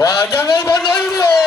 ว่ายังไงบอลเลยเนี่ย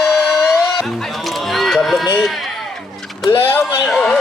กับลูกนี้ แล้วไงโอ้โห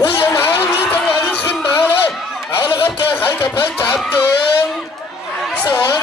วิ่งมาลูกนี้จังหวะนี้ขึ้นมาเลย เอาละครับแก้ไขกับไพ่จับเกมสองแล้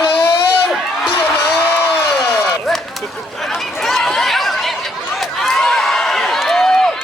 วเดียวมา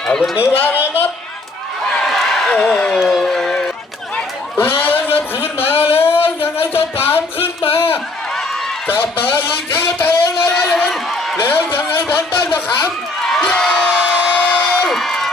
เอาลูกนี้วางไงครับโอ้ กลับมาอีกทีเตะเลยนะยังแล้วยังไงบอลใต้มะขามเย้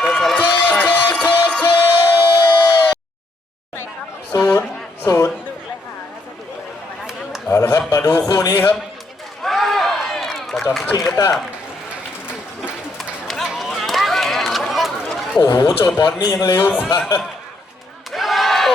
โคโคโคโคศูนย์ศูนย์เอาละครับมาดูคู่นี้ครับประจำชิงกันต้าโอ้โหโจบอลนี่ยังเร็วกว่าโ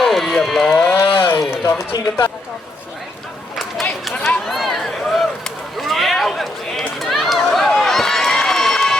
อ้เรียบร้อย จอมชิงกันต้า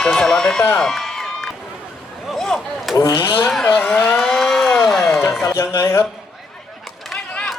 เป็นสารวัตรเต้าอุ้ยนะฮะยังไงครับ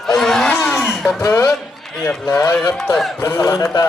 ไอ้ยตกพื้นเรียบร้อยครับตกพื้นสารวัตรเนต้า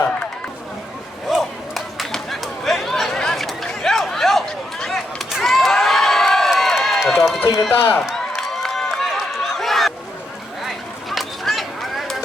แต่จอมชิงเนต้า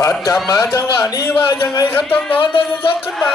ตัดกลับมาจังหวะนี้ว่ายังไงครับต้องนอนโดนยกขึ้นมา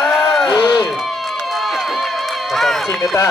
แต่จอมชิงเนต้า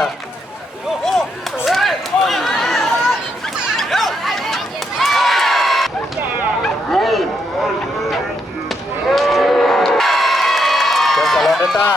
เป็นสารเนต้า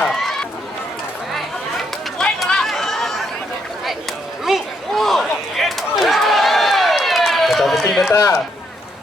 ประจอมซิงเนต้า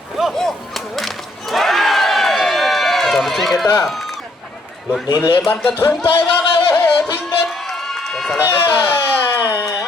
ประจอม ซิงเนต้าลูกนี้เลมันกระทุ้งไปว่าไงโอ้โหพิงเน็ตเป็นสาเนต้า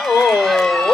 โอ้โห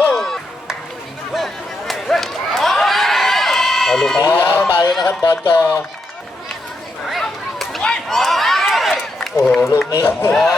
เอาลูกนี้ยาวไปนะครับบอลจอโอ้โหลูกนี้ครั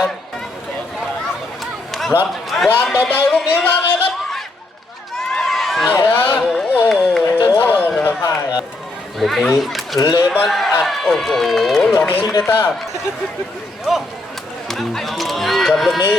บรับวางเบาๆลูกนี้วางไงครับเสียโอ้โหจนสลบสะพาย ลูกนี้เลมอนอัดโอ้โหลูกนี้ซิเนต้ากับลูกนี้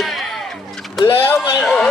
แล้วไงโอ้โห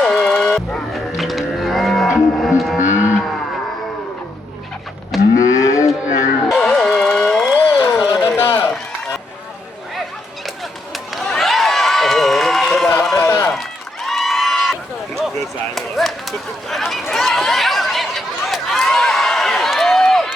โอ้โหซิงเนต้าโอ้โหลูกนี้วางไปเ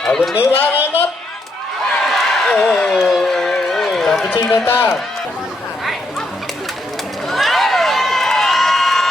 เอาลูกนี้วางไงครับโอ้โหจอมชิงเนต้า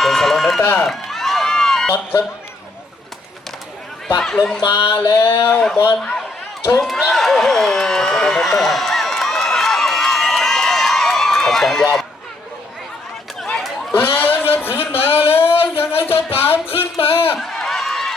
เป็นสลเนต้าบอลครับปักลงมาแล้วบอลชุบแล้วโอ้โหสโลเนต้ากับจังหวะแล้วครับขึ้นมาแล้วยังไงจ้าปามขึ้นมา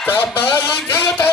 กลับมาอีกทีเตะ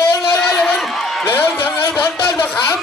เล อลใต้มะขาม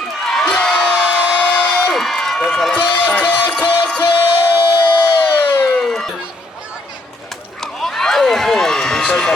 เย้โคโคโคโคโอ้โหเจ้าพ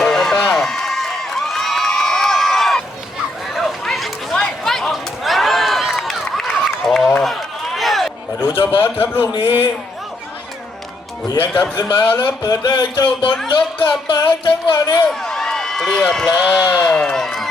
อมาดูเจ้าบอลครับลูกนี้เหวียงกลับขึ้นมาแล้วเปิดได้เจ้าบอลยกกลับมาจังหวะนี้เรียบร้อย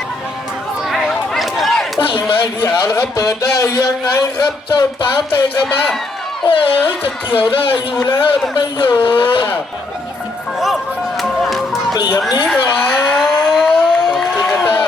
ยิงไม้เดียวแล้วครับเปิดได้ยังไงครับเจ้าป๋าเตะกันมา โอ้ยจะเกี่ยวได้อยู่แล้วมันไม่อยู่เปลี่ยมนี้ก่อนจิงกตา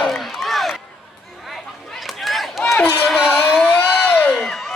เปลี่ยนมา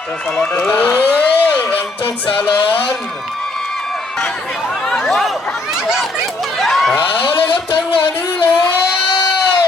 เจ้าซาลอนเอ้ยแห่งเจ้าซาลอน เอาเลยครับจังหวะนี้เลย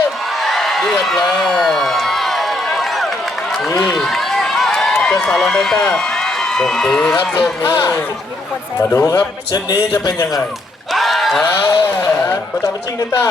เรียบร้อยนี่เป็นซาลอนเด ต้าลงดีครับลงนี้มาดูครับเช่นนี้จะเป็นยังไงเอาประจำชิงเดต้า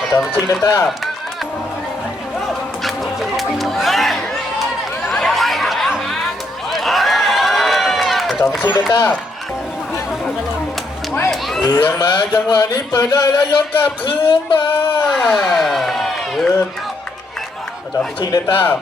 ประจำชิงเดต้าประจำชิงเดต้าเอียงมาจังหวะนี้เปิดได้แล้วยกกลับคืนมาคืนมาจอมชิงได้แต้ม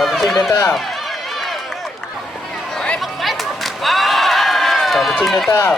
มาจอมชิงได้แต้มจอมชิงได้แต้ม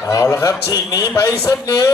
เอาละครับฉีกหนีไปเซตนี้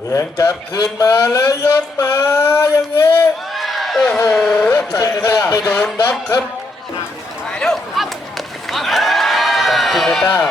เวียงกลับคืนมาแล้วยกมาอย่างนี้โอ้โหแต่ไปโดนบล็อกครับจอมชิงได้แต้ม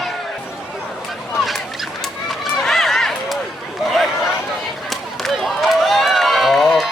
ออก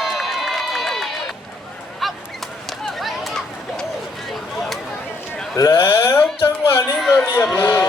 แล้วจังหวะนี้ก็เรียบร้อ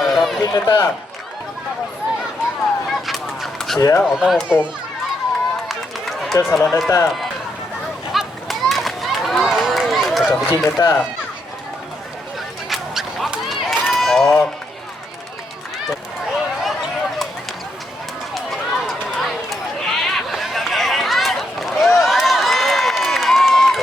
ยจอมชิงได้แต้าเสียออกนอกวงกลมเจอสลอนได้ต้าจอมชิงได้แต้าออก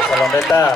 สลอนได้แต้ม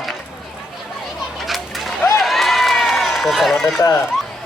เจอ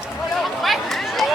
สลอนได้แต้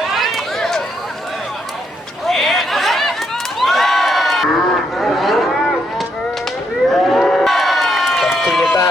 มกับทีเต้า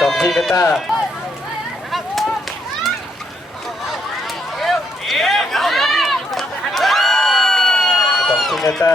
จอมทีเต้าจอมทีเต้า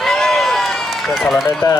เจ้าสารเนต้า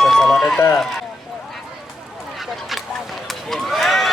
เป็นซาลอนเนต้า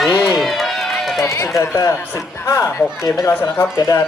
นี่ประกอบชิงได้แต้ม15 6เกมในการชนะครับเจแดน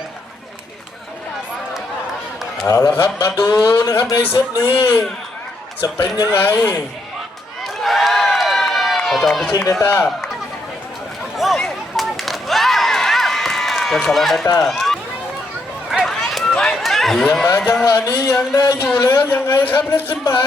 เอาละครับมาดูนะครับในเซตนี้จะเป็นยังไงประกอบชิงได้แต้มเป็นซาลอนเนต้า เรียงมาจังหวะนี้ยังได้อยู่แล้วยังไงครับเล่นขึ้นมา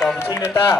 จอมชิงได้แต้ม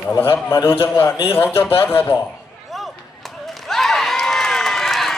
เอาละครับมาดูจังหวะนี้ของเจ้าบอสทอบอ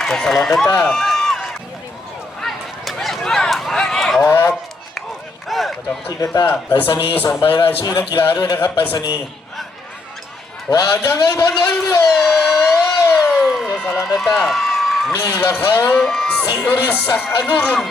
เป็นซาลอนเนต้าออกประจอมชิงได้แต้มไปรษณีส่งใบรายชื่อนักกีฬาด้วยนะครับ ไปรษณีว่ายังไงบอลเลยโอ้เป็นซาลอนเนต้านี่แหละเขา สิริศักดิ์อนุรุณ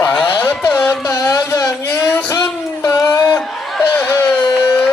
ป่าเปิดมาอย่างนี้ขึ้นมาโอ้โห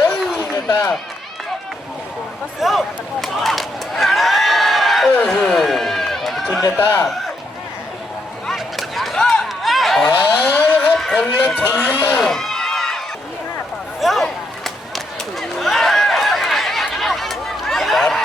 ชิงได้แต้มโอ้โหจอมชิงได้แต้มเอาละครับคนละที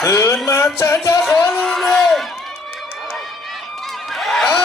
คืนมาแสนจะขอลูกเลยเอ้า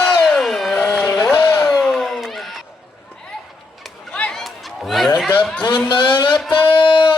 โอ้โห เรียกกลับคืนมาแล้วป้อ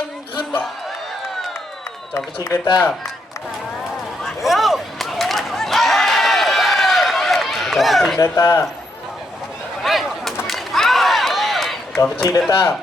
นขึ้นมาจอมชิงได้แต้มจอมชิงได้แต้มจอมชิงได้แต้ม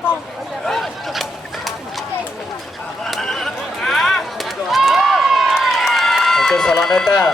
เจอสลอนได้แต้ม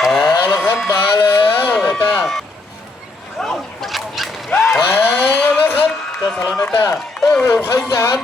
เอาละครับมาแล้วได้แต้ม เอาละครับเจอสลอนได้แต้มโอ้โหพยายาม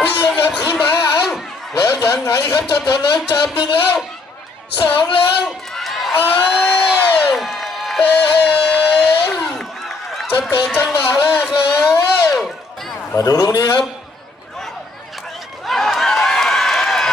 วิ่งกลับขึ้นมาเอาแล้วยังไงครับจะตอนนั้นจับหนึ่งแล้วสองแล้วเอาโอ้จะเป็นจังหวะแรกแล้วมาดูลูกนี้ครับ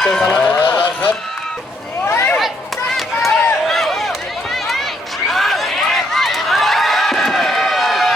เจอสลอนเอาต้ม ละครับ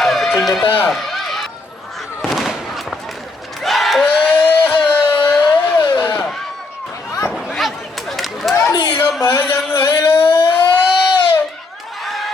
จอมชิงได้แต้ม โอ้โห แต้ม นี่ก็มายังไงแล้ว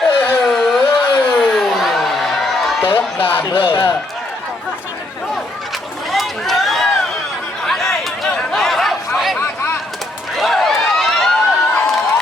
โอ้โหโต๊ะดาน ชิง เลได้ยแต้ม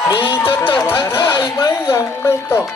มีจะตกทันท่าอีกไหมยังไม่ตก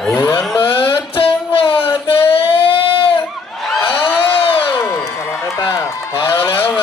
เอียงมาจังหวะนี้เอาสลอนได้แต้มเอาแล้วไง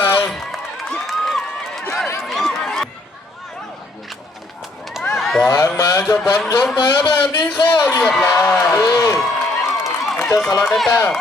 วางมาเจะบอลยกมาแบบนี้ก็เรียบร้อยเจอสารวัตรได้แต้ม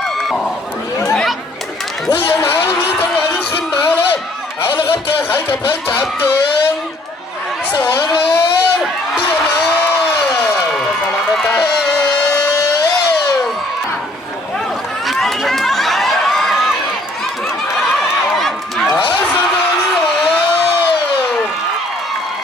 วิ่งหมาลูกนี้จังหวะนี้ขึ้นมาเลย เอาละครับแก้ไขกับแพ้จับเก่งสองเลยเรียบร้อย เจอสารวัตรได้แต้ม อาร์เซนอลนี่โอ้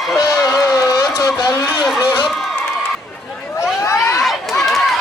โอ้โหเจ้าบอลเรียกเลยครับ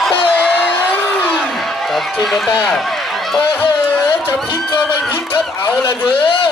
โอ้ย จับจริงได้แต้ม โอ้โหจะพลิกก็ไม่พลิกครับเอา ละเด้อ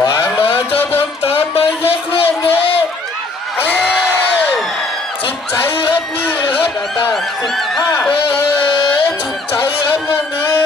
วางมาเจ้าบอลตามมายกลูกนี้เอ้าจิตใจครับนี่ครับด้แต้มสิบห้าโอ้จิตใจครับลูกนี้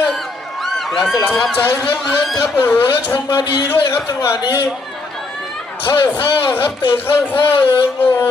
กีฬาเสร็จแล้วจิคตรับใจล้วนๆครับโอ้โหแล้วชมมาดีด้วยครับจังหวะนี้ เข้าข้อครับเตะเข้าข้อเองโอ้โห